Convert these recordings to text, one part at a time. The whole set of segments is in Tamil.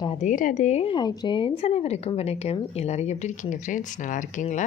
ராதே ராதே. ஹாய் ஃப்ரெண்ட்ஸ் அனைவருக்கும் வணக்கம். எல்லோரும் எப்படி இருக்கீங்க ஃப்ரெண்ட்ஸ் நல்லா இருக்கீங்களா?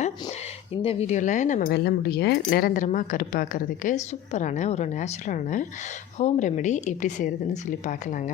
இந்த வீடியோவில் நம்ம வெள்ள முடிய நிரந்தரமாக கருப்பாக்குறதுக்கு சூப்பரான ஒரு நேச்சுரலான ஹோம் ரெமெடி எப்படி செய்கிறதுன்னு சொல்லி பார்க்கலாங்க.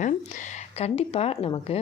கண்டிப்பாக நமக்கு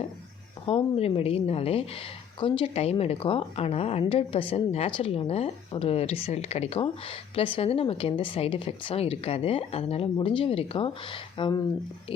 ஹோம் ரெமெடினாலே கொஞ்சம் டைம் எடுக்கும். ஆனால் ஹண்ட்ரட் பர்சன்ட் நேச்சுரலான ஒரு ரிசல்ட் கிடைக்கும். ப்ளஸ் வந்து நமக்கு எந்த சைடு எஃபெக்ட்ஸும் இருக்காது. அதனால் முடிஞ்ச வரைக்கும்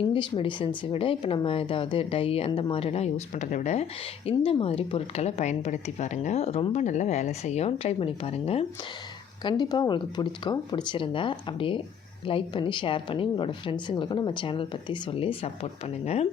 இங்கிலீஷ் மெடிசன்ஸை விட இப்போ நம்ம ஏதாவது டை அந்த மாதிரிலாம் யூஸ் பண்ணுறத விட இந்த மாதிரி பொருட்களை பயன்படுத்தி பாருங்கள் ரொம்ப நல்லா வேலை செய்யும். ட்ரை பண்ணி பாருங்கள் கண்டிப்பாக உங்களுக்கு பிடிக்கும் பிடிச்சிருந்தா அப்படியே லைக் பண்ணி ஷேர் பண்ணி உங்களோட ஃப்ரெண்ட்ஸுங்களுக்கும் நம்ம சேனல் பற்றி சொல்லி சப்போர்ட் பண்ணுங்கள்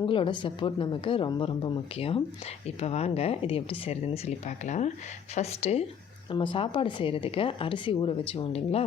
உங்களோட சப்போர்ட் நமக்கு ரொம்ப ரொம்ப முக்கியம். இப்போ வாங்க இது எப்படி செய்கிறதுன்னு சொல்லி பார்க்கலாம். ஃபஸ்ட்டு நம்ம சாப்பாடு செய்கிறதுக்கு அரிசி ஊற வச்சுவோம் இல்லைங்களா?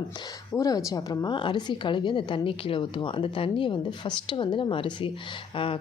ஊற வச்ச அப்புறமா அரிசி கழுவி அந்த தண்ணி கீழே ஊற்றுவோம் அந்த தண்ணியை வந்து ஃபஸ்ட்டு வந்து நம்ம அரிசி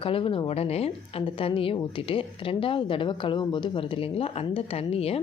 கழுவுன உடனே அந்த தண்ணியை ஊற்றிட்டு ரெண்டாவது தடவை கழுவும் போது வருது இல்லைங்களா? அந்த தண்ணியை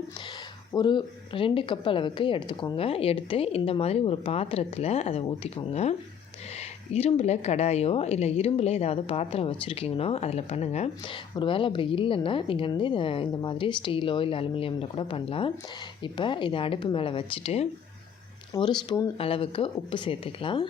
ஒரு ரெண்டு கப் அளவுக்கு எடுத்துக்கோங்க. எடுத்து இந்த மாதிரி ஒரு பாத்திரத்தில் அதை ஊற்றிக்கோங்க இரும்பில் கடாயோ இல்லை இரும்பில் ஏதாவது பாத்திரம் வச்சுருக்கீங்களோ அதில் பண்ணுங்கள் ஒரு வேளை அப்படி இல்லைன்னா நீங்கள் வந்து இதை இந்த மாதிரி ஸ்டீலோ இல்லை அலுமினியமில் கூட பண்ணலாம். இப்போ இதை அடுப்பு மேலே வச்சுட்டு ஒரு ஸ்பூன் அளவுக்கு உப்பு சேர்த்துக்கலாம்.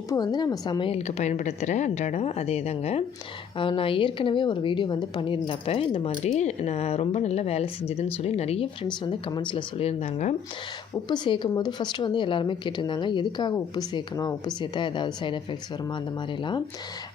உப்பு வந்து நம்ம சமையலுக்கு பயன்படுத்துகிற அன்றாடம் அதே தாங்க நான் ஏற்கனவே ஒரு வீடியோ வந்து பண்ணியிருந்தப்ப இந்த மாதிரி நான் ரொம்ப நல்லா வேலை செஞ்சதுன்னு சொல்லி நிறைய ஃப்ரெண்ட்ஸ் வந்து கமெண்ட்ஸில் சொல்லியிருந்தாங்க. உப்பு சேர்க்கும் போது ஃபஸ்ட்டு வந்து எல்லாருமே கேட்டிருந்தாங்க எதுக்காக உப்பு சேர்க்கணும்? உப்பு சேர்த்தா ஏதாவது சைடு எஃபெக்ட்ஸ் வருமா? அந்த மாதிரிலாம்.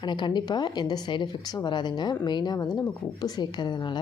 ஆனால் கண்டிப்பாக எந்த சைடு எஃபெக்ட்ஸும் வராதுங்க. மெயினாக வந்து நமக்கு உப்பு சேர்க்கறதுனால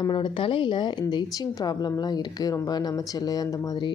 நம்மளோட தலையில் இந்த இச்சிங் ப்ராப்ளம்லாம் இருக்குது ரொம்ப நமச்சல் அந்த மாதிரி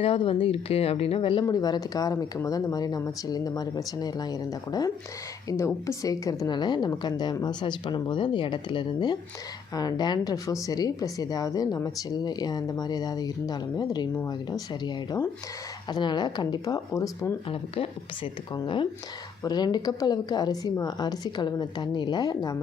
ஏதாவது வந்து இருக்குது அப்படின்னா வெள்ளை முடி வரதுக்கு ஆரம்பிக்கும் போது அந்த மாதிரி நமச்சல் இந்த மாதிரி பிரச்சனை எல்லாம் இருந்தால் கூட இந்த உப்பு சேர்க்கறதுனால நமக்கு அந்த மசாஜ் பண்ணும்போது அந்த இடத்துலேருந்து டேண்ட்ரஃபும் சரி ப்ளஸ் ஏதாவது நம்ம நமச்சல் அந்த மாதிரி ஏதாவது இருந்தாலுமே அது ரிமூவ் ஆகிடும் சரியாயிடும். அதனால் கண்டிப்பாக ஒரு ஸ்பூன் அளவுக்கு உப்பு சேர்த்துக்கோங்க. ஒரு ரெண்டு கப் அளவுக்கு அரிசி மா அரிசி கழுவின தண்ணியில் நாம்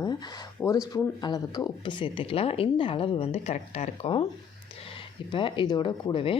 ஒரு ஸ்பூன் அளவுக்கு உப்பு சேர்த்துக்கலாம். இந்த அளவு வந்து கரெக்டாக இருக்கும். இப்போ இதோட கூடவே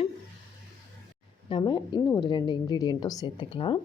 நம்ம இன்னும் ஒரு ரெண்டு இன்க்ரீடியண்ட்டும் சேர்த்துக்கலாம்.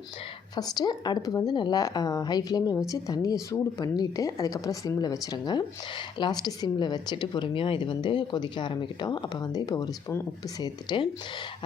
ஃபஸ்ட்டு அடுப்பு வந்து நல்லா ஹை ஃப்ளேமில் வச்சு தண்ணியை சூடு பண்ணிவிட்டு அதுக்கப்புறம் சிம்மில் வச்சுருங்க. லாஸ்ட்டு சிம்மில் வச்சுட்டு பொறுமையாக இது வந்து கொதிக்க ஆரம்பிக்கிட்டோம். அப்போ வந்து இப்போ ஒரு ஸ்பூன் உப்பு சேர்த்துட்டு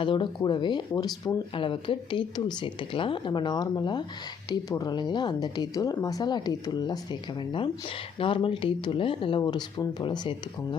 அதோட கூடவே ஒரு ஸ்பூன் அளவுக்கு டீத்தூள் சேர்த்துக்கலாம். நம்ம நார்மலாக டீ போடுறோம் இல்லைங்களா? அந்த டீத்தூள் மசாலா டீத்தூள்லாம் சேர்க்க வேண்டாம். நார்மல் டீத்தூளை நல்லா ஒரு ஸ்பூன் போல் சேர்த்துக்கோங்க.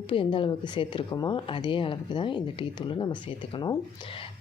உப்பு எந்த அளவுக்கு சேர்த்துருக்கோமோ அதே அளவுக்கு தான் இந்த டீத்தூளை நம்ம சேர்த்துக்கணும்.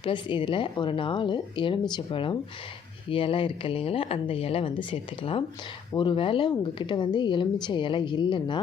ப்ளஸ் இதில் ஒரு நாலு எலுமிச்சை பழம் இலை இருக்குது இல்லைங்களா? அந்த இலை வந்து சேர்த்துக்கலாம். ஒரு வேளை உங்கள்கிட்ட வந்து எலுமிச்சை இலை இல்லைன்னா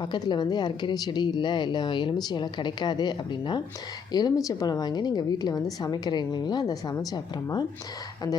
பக்கத்தில் வந்து அரைக்கீரை செடி இல்லை இல்லை எலுமிச்சை இலை கிடைக்காது அப்படின்னா எலுமிச்சை பழம் வாங்கி நீங்கள் வீட்டில் வந்து சமைக்கிறீங்க இல்லைங்களா? அந்த சமைச்ச அப்புறமா அந்த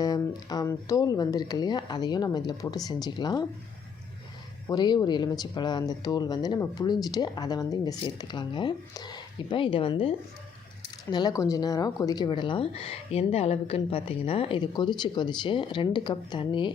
தோல் வந்துருக்கு இல்லையா? அதையும் நம்ம இதில் போட்டு செஞ்சுக்கலாம். ஒரே ஒரு எலுமிச்சை பழம் அந்த தோல் வந்து நம்ம புழிஞ்சிட்டு அதை வந்து இங்கே சேர்த்துக்கலாங்க. இப்போ இதை வந்து நல்லா கொஞ்ச நேரம் கொதிக்க விடலாம். எந்த அளவுக்குன்னு பார்த்தீங்கன்னா இது கொதித்து கொதித்து ரெண்டு கப் தண்ணி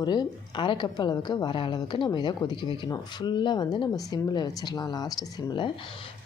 ஒரு அரை கப் அளவுக்கு வர அளவுக்கு நம்ம இதை கொதிக்க வைக்கணும். ஃபுல்லாக வந்து நம்ம சிம்மில் வச்சிடலாம் லாஸ்ட்டு சிம்மில்.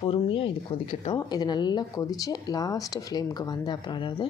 பொறுமையாக இது கொதிக்கட்டும். இது நல்லா கொதித்து லாஸ்ட்டு ஃப்ளேமுக்கு வந்த அப்புறம் அதாவது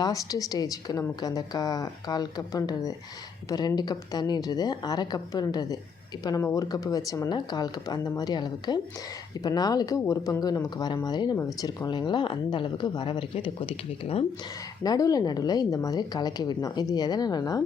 லாஸ்ட்டு ஸ்டேஜுக்கு நமக்கு அந்த கா கால் கப்புன்றது இப்போ ரெண்டு கப் தண்ணின்றது அரை கப்புன்றது இப்போ நம்ம ஒரு கப்பு வச்சோம்னா கால் கப் அந்த மாதிரி அளவுக்கு. இப்போ நாலுக்கு ஒரு பங்கு நமக்கு வர மாதிரி நம்ம வச்சுருக்கோம் இல்லைங்களா? அந்த அளவுக்கு வர வரைக்கும் இதை கொதிக்க வைக்கலாம். நடுவில் நடுவில் இந்த மாதிரி கலக்கி விடணும். இது எதனாலனா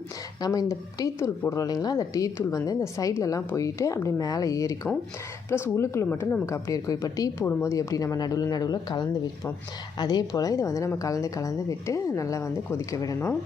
நம்ம இந்த டீத்தூள் போடுறோம் இல்லைங்களா? அந்த டீத்தூள் வந்து இந்த சைட்லலாம் போயிட்டு அப்படியே மேலே ஏறிக்கும். ப்ளஸ் உள்ளுக்குள்ளே மட்டும் நமக்கு அப்படி இருக்கும். இப்போ டீ போடும்போது எப்படி நம்ம நடுவில் நடுவில் கலந்து வைப்போம் அதே போல் இதை வந்து நம்ம கலந்து கலந்து விட்டு நல்லா வந்து கொதிக்க விடணும்.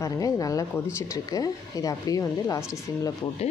பாருங்கள் இது நல்லா கொதிச்சிட்ருக்கு இதை அப்படியே வந்து லாஸ்ட்டு சிம்மில் போட்டு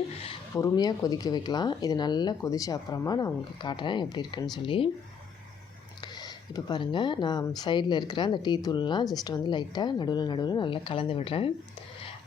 பொறுமையாக கொதிக்க வைக்கலாம். இது நல்லா கொதித்த அப்புறமா நான் உங்களுக்கு காட்டுறேன் எப்படி இருக்குன்னு சொல்லி. இப்போ பாருங்கள் நான் சைடில் இருக்கிற அந்த டீ தூள்லாம் ஜஸ்ட் வந்து லைட்டாக நடுவில் நடுவில் நல்லா கலந்து விடுறேன்.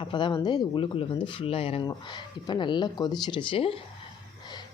அப்போ தான் வந்து இது உள்ளுக்குள்ளே வந்து ஃபுல்லாக இறங்கும். இப்போ நல்லா கொதிச்சிருச்சு.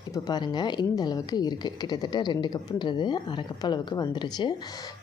இப்போ பாருங்கள் இந்த அளவுக்கு இருக்குது கிட்டத்தட்ட ரெண்டு கப்புன்றது அரை கப் அளவுக்கு வந்துருச்சு.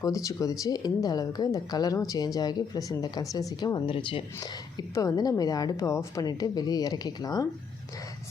கொதித்து கொதித்து இந்த அளவுக்கு இந்த கலரும் சேஞ்ச் ஆகி ப்ளஸ் இந்த கன்சிஸ்டன்சிக்கும் வந்துருச்சு. இப்போ வந்து நம்ம இதை அடுப்பை ஆஃப் பண்ணிவிட்டு வெளியே இறக்கிக்கலாம்.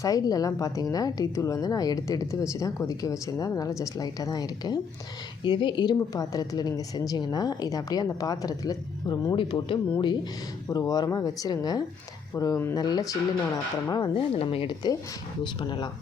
சைட்லலாம் பார்த்தீங்கன்னா டீத்தூள் வந்து நான் எடுத்து எடுத்து வச்சு தான் கொதிக்க வச்சுருந்தேன். அதனால் ஜஸ்ட் லைட்டாக தான் இருக்குது இதுவே இரும்பு பாத்திரத்தில் நீங்கள் செஞ்சிங்கன்னா இதை அப்படியே அந்த பாத்திரத்தில் ஒரு மூடி போட்டு மூடி ஒரு ஓரமாக வச்சுருங்க. ஒரு நல்ல சில்லுனான அப்புறமா வந்து அதை நம்ம எடுத்து யூஸ் பண்ணலாம்.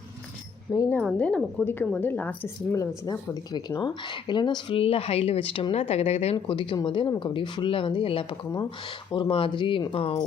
மெயினாக வந்து நம்ம கொதிக்கும் போது லாஸ்ட்டு சிம்மில் வச்சு தான் கொதிக்க வைக்கணும். இல்லைன்னா ஃபுல்லாக ஹையில் வச்சிட்டோம்னா தக தகதகன்னு கொதிக்கும் போது நமக்கு அப்படியே ஃபுல்லாக வந்து எல்லா பக்கமும் ஒரு மாதிரி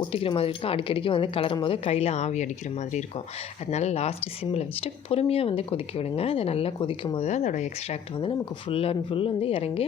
ஒட்டிக்கிற மாதிரி இருக்கும். அடிக்கடிக்கு வந்து கலரும் போது கையில் ஆவி அடிக்கிற மாதிரி இருக்கும். அதனால லாஸ்ட்டு சிம்மில் வச்சுட்டு பொறுமையாக வந்து கொதிக்க விடுங்க. அதை நல்லா கொதிக்கும் போது அதோட எக்ஸ்ட்ராக்ட் வந்து நமக்கு ஃபுல் அண்ட் ஃபுல் வந்து இறங்கி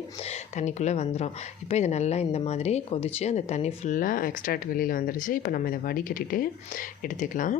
தண்ணிக்குள்ளே வந்துடும் இப்போ இதை நல்லா இந்த மாதிரி கொதித்து அந்த தண்ணி ஃபுல்லாக எக்ஸ்ட்ராக்ட் வெளியில் வந்துடுச்சு இப்போ நம்ம இதை வடிகட்டிட்டு எடுத்துக்கலாம்.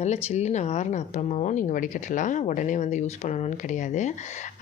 நல்ல சில்லுன்னு ஆறுன அப்புறமாவும் நீங்கள் வடிகட்டலாம். உடனே வந்து யூஸ் பண்ணணும்னு கிடையாது.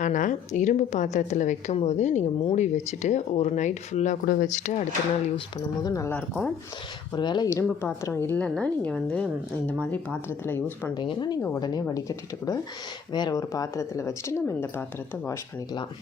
ஆனால் இரும்பு பாத்திரத்தில் வைக்கும்போது நீங்கள் மூடி வச்சுட்டு ஒரு நைட் ஃபுல்லாக கூட வச்சுட்டு அடுத்த நாள் யூஸ் பண்ணும்போது நல்லாயிருக்கும். ஒரு வேளை இரும்பு பாத்திரம் இல்லைன்னா நீங்கள் வந்து இந்த மாதிரி பாத்திரத்தில் யூஸ் பண்ணுறீங்கன்னா நீங்கள் உடனே வடிகட்டிட்டு கூட வேறு ஒரு பாத்திரத்தில் வச்சுட்டு நம்ம இந்த பாத்திரத்தை வாஷ் பண்ணிக்கலாம்.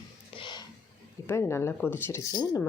இப்போ இது நல்லா கொதிச்சிருச்சு. நம்ம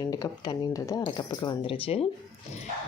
ரெண்டு கப் தண்ணின்றது அரை கப்புக்கு வந்துருச்சு.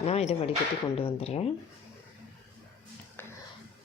நான் இதை வடிகட்டி கொண்டு வந்துடுறேன்.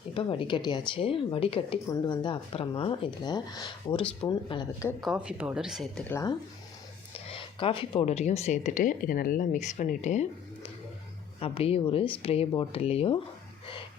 இப்போ வடிகட்டியாச்சு. வடிகட்டி கொண்டு வந்த அப்புறமா இதில் ஒரு ஸ்பூன் அளவுக்கு காஃபி பவுடர் சேர்த்துக்கலாம். காஃபி பவுடரையும் சேர்த்துட்டு இதை நல்லா மிக்ஸ் பண்ணிவிட்டு அப்படியே ஒரு ஸ்ப்ரே பாட்டில்லையோ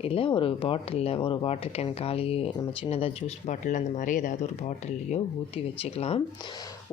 இல்லை ஒரு பாட்டிலில் ஒரு வாட்டர் கேன் காலி நம்ம சின்னதாக ஜூஸ் பாட்டில் அந்த மாதிரி ஏதாவது ஒரு பாட்டில்லையோ ஊற்றி வச்சுக்கலாம்.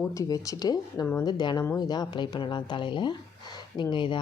ஊற்றி வச்சுட்டு நம்ம வந்து தினமும் இதை அப்ளை பண்ணலாம் தலையில். நீங்கள் இதை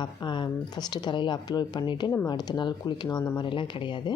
ஃபஸ்ட்டு தலையில் அப்ளை பண்ணிவிட்டு நம்ம அடுத்த நாள் குளிக்கணும் அந்த மாதிரிலாம் கிடையாது.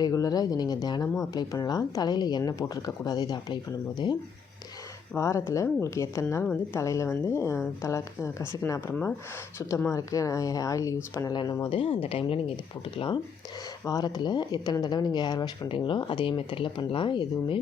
ரெகுலராக இதை நீங்கள் தினமும் அப்ளை பண்ணலாம். தலையில் எண்ணெய் போட்டிருக்கக்கூடாது இதை அப்ளை பண்ணும்போது. வாரத்தில் உங்களுக்கு எத்தனை நாள் வந்து தலையில் வந்து தலை கசக்குன அப்புறமா சுத்தமாக இருக்குது ஆயில் யூஸ் பண்ணலைன்னும் போது அந்த டைமில் நீங்கள் இதை போட்டுக்கலாம். வாரத்தில் எத்தனை தடவை நீங்கள் ஹேர் வாஷ் பண்ணுறீங்களோ அதே மெத்தடில் பண்ணலாம். எதுவுமே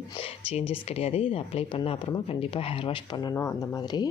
சேஞ்சஸ் கிடையாது. இதை அப்ளை பண்ண அப்புறமா கண்டிப்பாக ஹேர் வாஷ் பண்ணணும் அந்த மாதிரி.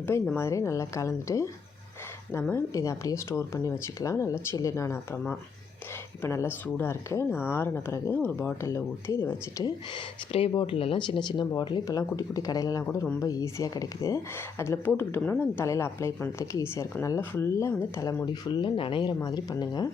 இப்போ இந்த மாதிரி நல்லா கலந்துட்டு நம்ம இதை அப்படியே ஸ்டோர் பண்ணி வச்சுக்கலாம். நல்லா சில்லுனான அப்புறமா. இப்போ நல்லா சூடாக இருக்குது நான் ஆறின பிறகு ஒரு பாட்டிலில் ஊற்றி இதை வச்சுட்டு ஸ்ப்ரே பாட்டிலெல்லாம் சின்ன சின்ன பாட்டில். இப்போல்லாம் குட்டி குட்டி கடையிலலாம் கூட ரொம்ப ஈஸியாக கிடைக்குது. அதில் போட்டுக்கிட்டோம்னா நம்ம தலையில் அப்ளை பண்ணுறதுக்கு ஈஸியாக இருக்கும். நல்லா ஃபுல்லாக வந்து தலைமுடி ஃபுல்லாக நனையிற மாதிரி பண்ணுங்கள்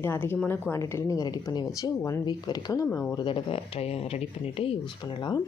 இது அதிகமான குவான்டிட்டியில் நீங்கள் ரெடி பண்ணி வச்சு ஒன் வீக் வரைக்கும் நம்ம ஒரு தடவை ட்ரை ரெடி பண்ணிவிட்டு யூஸ் பண்ணலாம்.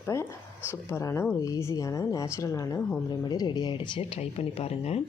இப்போ சூப்பரான ஒரு ஈஸியான நேச்சுரலான ஹோம் ரெமெடி ரெடி ஆகிடுச்சு ட்ரை பண்ணி பாருங்கள்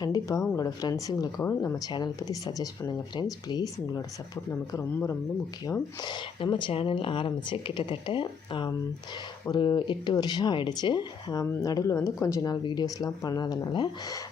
கண்டிப்பாக உங்களோட ஃப்ரெண்ட்ஸுங்களுக்கும் நம்ம சேனல் பற்றி சஜஸ்ட் பண்ணுங்கள் ஃப்ரெண்ட்ஸ் ப்ளீஸ் உங்களோட சப்போர்ட் நமக்கு ரொம்ப ரொம்ப முக்கியம். நம்ம சேனல் ஆரம்பித்து கிட்டத்தட்ட ஒரு எட்டு வருஷம் ஆகிடுச்சு நடுவில் வந்து கொஞ்ச நாள் வீடியோஸ்லாம் பண்ணாதனால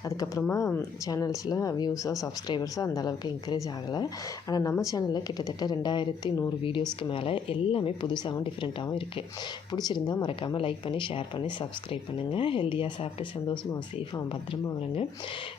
அதுக்கப்புறமா சேனல்ஸில் வியூஸோ சப்ஸ்கிரைபர்ஸோ அந்த அளவுக்கு இன்க்ரீஸ் ஆகலை. ஆனால் நம்ம சேனலில் கிட்டத்தட்ட ரெண்டாயிரத்தி நூறு வீடியோஸ்க்கு மேலே எல்லாமே புதுசாகவும் டிஃப்ரெண்ட்டாகவும் இருக்குது பிடிச்சிருந்தால் மறக்காமல் லைக் பண்ணி ஷேர் பண்ணி சப்ஸ்கிரைப் பண்ணுங்கள் ஹெல்த்தியாக சாப்பிட்டு சந்தோஷமாக சேஃபாக பத்திரமா வருங்க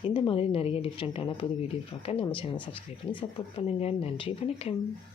இந்த மாதிரி நிறைய டிஃப்ரெண்ட்டான புது வீடியோ பார்க்க நம்ம சேனலை சப்ஸ்கிரைப் பண்ணி சப்போர்ட் பண்ணுங்கள் நன்றி வணக்கம்.